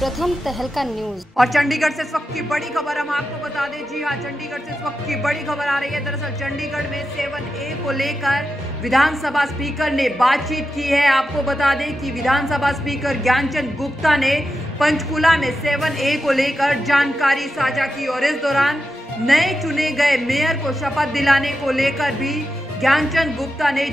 प्रथम तहलका न्यूज़। और चंडीगढ़ से इस वक्त की बड़ी खबर हम आपको बता दें, जी हाँ चंडीगढ़ से इस वक्त की बड़ी खबर आ रही है। दरअसल चंडीगढ़ में सेवन ए को लेकर विधानसभा स्पीकर ने बातचीत की है। आपको बता दें कि विधानसभा स्पीकर ज्ञानचंद गुप्ता ने पंचकुला में सेवन ए को लेकर जानकारी साझा की और इस दौरान नए चुने गए मेयर को शपथ दिलाने को लेकर भी ज्ञानचंद गुप्ता ने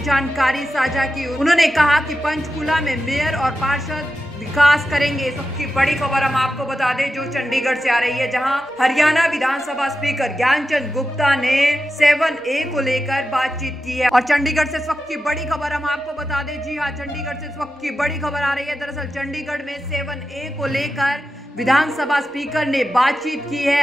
जानकारी साझा की। उन्होंने कहा कि पंचकुला में मेयर और पार्षद विकास करेंगे, सबकी बड़ी खबर हम आपको बता दें, जो चंडीगढ़ से आ रही है, जहाँ हरियाणा विधानसभा स्पीकर ज्ञानचंद गुप्ता ने सेवन ए को लेकर बातचीत की है। और चंडीगढ़ से वक्त की बड़ी खबर हम आपको बता दें, जी हाँ चंडीगढ़ से इस वक्त की बड़ी खबर आ रही है। दरअसल चंडीगढ़ में सेवन ए को लेकर विधानसभा स्पीकर ने बातचीत की है।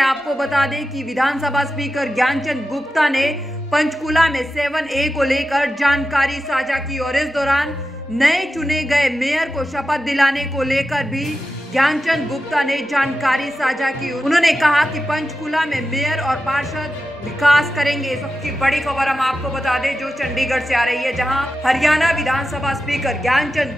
आपको बता दें कि विधानसभा स्पीकर ज्ञानचंद गुप्ता ने पंचकुला में सेवन ए को लेकर जानकारी साझा की और इस दौरान नए चुने गए मेयर को शपथ दिलाने को लेकर भी ज्ञानचंद गुप्ता ने जानकारी साझा की। उन्होंने कहा कि पंचकुला में मेयर और पार्षद विकास करेंगे। सबकी बड़ी खबर हम आपको बता दें, जो चंडीगढ़ से आ रही है, जहाँ हरियाणा विधानसभा स्पीकर ज्ञानचंद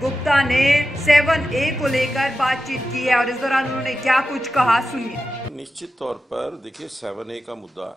गुप्ता ने सेवन ए को लेकर बातचीत की है और इस दौरान उन्होंने क्या कुछ कहा, सुनिए। निश्चित तौर पर देखिए, सेवन ए का मुद्दा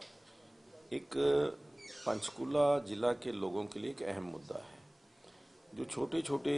एक पंचकुला जिला के लोगों के लिए एक अहम मुद्दा है। जो छोटे छोटे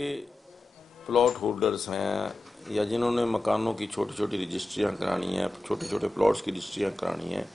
प्लॉट होल्डर्स हैं, या जिन्होंने मकानों की छोटी छोटी रजिस्ट्रियाँ करानी हैं छोटे छोटे प्लॉट्स की रजिस्ट्रियाँ करानी हैं,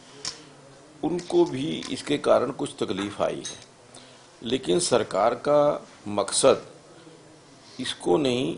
उनको भी इसके कारण कुछ तकलीफ़ आई है। लेकिन सरकार का मकसद इसको नहीं,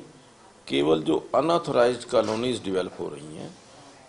केवल जो अनऑथराइज कॉलोनीज डेवलप हो रही हैं,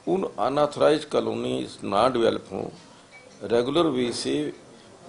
उन अनऑथराइज कॉलोनीज ना डेवलप हों रेगुलर वे से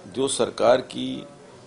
जो सरकार की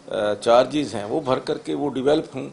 चार्जेस हैं वो भर करके वो डिवेल्प हों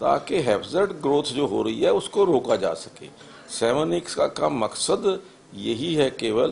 ताकि हैफजर्ड ग्रोथ जो हो रही है उसको रोका जा सके। सेवन एक्स का, का मकसद यही है केवल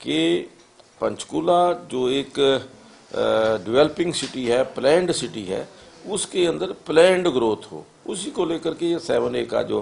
कि पंचकुला जो एक डेवलपिंग सिटी है प्लैंड सिटी है उसके अंदर प्लैंड ग्रोथ हो। उसी को लेकर के ये सेवन ए का जो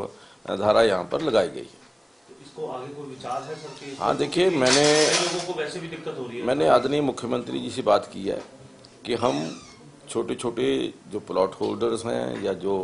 धारा यहाँ पर लगाई गई है। इसको आगे कोई विचार है सर कि हाँ देखिए मैंने लोगों को वैसे भी दिक्कत हो रही है। मैंने आदरणीय मुख्यमंत्री जी से बात की है कि हम छोटे छोटे जो प्लॉट होल्डर्स हैं या जो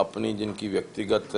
अपनी जिनकी व्यक्तिगत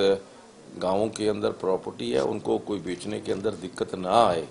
गाँवों के अंदर प्रॉपर्टी है उनको कोई बेचने के अंदर दिक्कत ना आए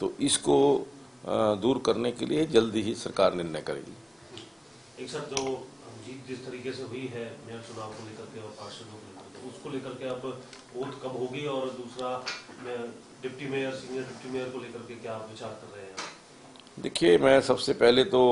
तो इसको दूर करने के लिए जल्दी ही सरकार निर्णय करेगी। एक सर जो जीत जिस तरीके से हुई है मेयर चुनाव को लेकर के और पार्षदों को लेकर के उसको लेकर के अब वोट कब होगी और दूसरा deputy mayor senior deputy mayor को लेकर के क्या विचार कर रहे हैं देखिए मैं सबसे पहले तो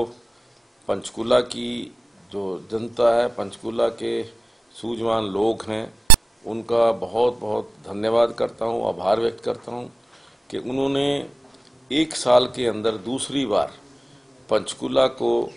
पंचकुला की जो जनता है, पंचकुला के सूझवान लोग हैं, उनका बहुत बहुत धन्यवाद करता हूँ, आभार व्यक्त करता हूँ कि उन्होंने एक साल के अंदर दूसरी बार पंचकुला को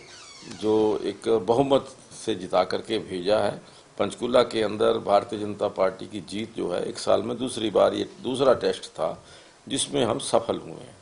जो एक बहुमत से जिता करके भेजा है। पंचकुला के अंदर भारतीय जनता पार्टी की जीत जो है, एक साल में दूसरी बार ये दूसरा टेस्ट था, जिसमें हम सफल हुए हैं।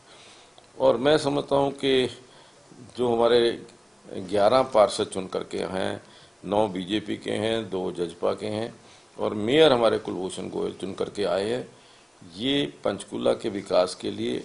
और मैं समझता हूँ कि जो हमारे ग्यारह पार्षद चुन करके हैं, नौ बीजेपी के हैं, दो जजपा के हैं, और मेयर हमारे कुलभूषण गोयल चुन करके आए हैं। ये पंचकुला के विकास के लिए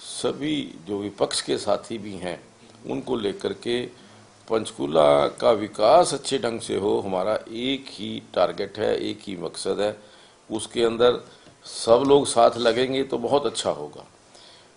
सभी जो विपक्ष के साथी भी हैं, उनको लेकर के पंचकुला का विकास अच्छे ढंग से हो, हमारा एक ही टारगेट है, एक ही मकसद है। उसके अंदर सब लोग साथ लगेंगे तो बहुत अच्छा होगा।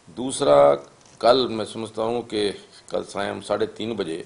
दूसरा, कल मैं समझता हूँ कि कल सायं साढ़े तीन बजे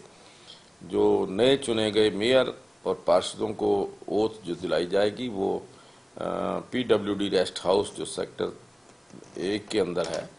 जो नए चुने गए मेयर और पार्षदों को ओथ जो दिलाई जाएगी वो पीडब्ल्यूडी रेस्ट हाउस जो सेक्टर एक के अंदर है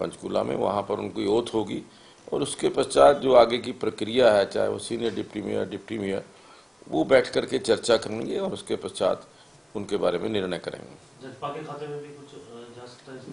पंचकुला में वहाँ पर उनकी ओथ होगी और उसके पश्चात जो आगे की प्रक्रिया है चाहे वो senior deputy mayor deputy mayor वो बैठ करके चर्चा करेंगे और उसके पश्चात उनके बारे में निर्णय करेंगे।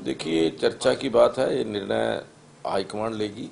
देखिए चर्चा की बात है ये निर्णय हाईकमांड लेगी।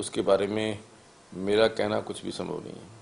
उसके बारे में मेरा कहना कुछ भी संभव नहीं है।